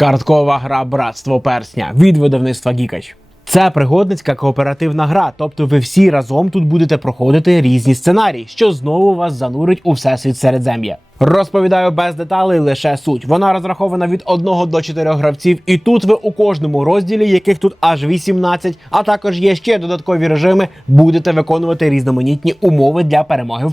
Карткова гра Братство Персня від видавництва Гікач. Це пригодницька кооперативна гра, тобто ви всі разом тут будете проходити різні сценарії, що знову вас занурить у всесвіт Середзем'я. Розповідаю без деталей лише суть. Вона розрахована від 1 до 4 гравців, і тут ви у кожному розділі, яких тут аж 18, а також є ще додаткові режими, будете виконувати різноманітні умови для перемоги в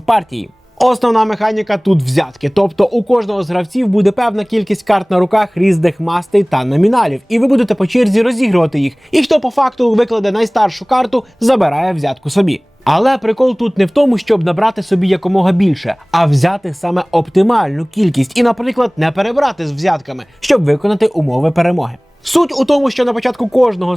партії. Основна механіка тут взятки, тобто у кожного з гравців буде певна кількість карт на руках різних мастей та номіналів, і ви будете по черзі розігрувати їх. І хто по факту викладе найстаршу карту, забирає взятку собі. Але прикол тут не в тому, щоб набрати собі якомога більше, а взяти саме оптимальну кількість і, наприклад, не перебрати з взятками, щоб виконати умови перемоги. Суть у тому, що на початку кожного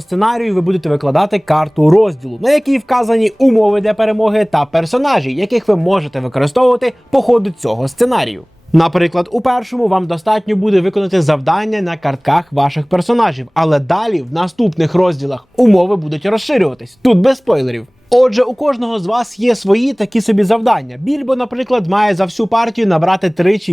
сценарію ви будете викладати карту розділу, на якій вказані умови для перемоги та персонажі, яких ви можете використовувати по ходу цього сценарію. Наприклад, у першому вам достатньо буде виконати завдання на картках ваших персонажів, але далі в наступних розділах умови будуть розширюватись. Тут без спойлерів. Отже, у кожного з вас є свої такі собі завдання. Більбо, наприклад, має за всю партію набрати три чи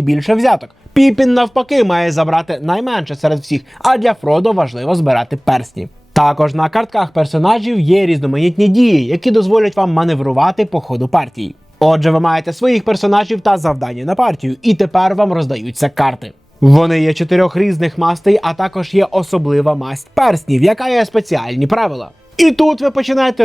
більше взяток. Піпін, навпаки, має забрати найменше серед всіх, а для Фродо важливо збирати персні. Також на картках персонажів є різноманітні дії, які дозволять вам маневрувати по ходу партії. Отже, ви маєте своїх персонажів та завдання на партію, і тепер вам роздаються карти. Вони є чотирьох різних мастей, а також є особлива масть перснів, яка є спеціальні правила. І тут ви починаєте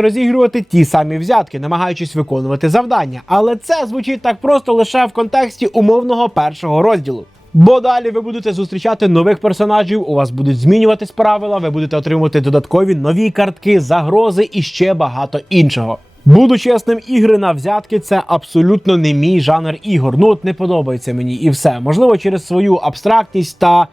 розігрувати ті самі взятки, намагаючись виконувати завдання. Але це звучить так просто лише в контексті умовного першого розділу. Бо далі ви будете зустрічати нових персонажів, у вас будуть змінюватись правила, ви будете отримувати додаткові нові картки, загрози і ще багато іншого. Буду чесним, ігри на взятки це абсолютно не мій жанр ігор. Ну от не подобається мені і все. Можливо, через свою абстрактність та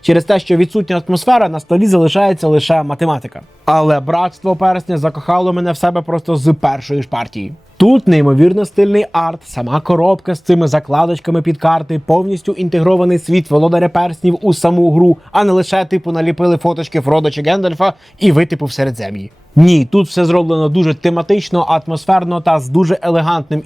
через те, що відсутня атмосфера на столі залишається лише математика. Але братство персня закохало мене в себе просто з першої ж партії. Тут неймовірно стильний арт, сама коробка з цими закладочками під карти, повністю інтегрований світ володаря перснів у саму гру, а не лише типу наліпили фоточки Фродо чи Гендальфа і ви типу в середзем'ї. Ні, тут все зроблено дуже тематично, атмосферно та з дуже елегантним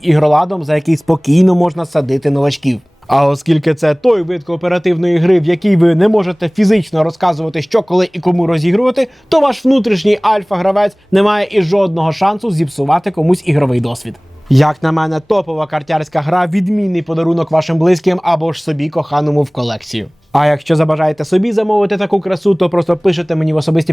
ігроладом, за який спокійно можна садити новачків. А оскільки це той вид кооперативної гри, в якій ви не можете фізично розказувати, що коли і кому розігрувати, то ваш внутрішній альфа-гравець не має і жодного шансу зіпсувати комусь ігровий досвід. Як на мене, топова картярська гра відмінний подарунок вашим близьким або ж собі коханому в колекцію. А якщо забажаєте собі замовити таку красу, то просто пишете мені в особисті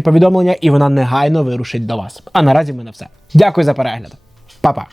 повідомлення, і вона негайно вирушить до вас. А наразі в мене все. Дякую за перегляд. Па-па!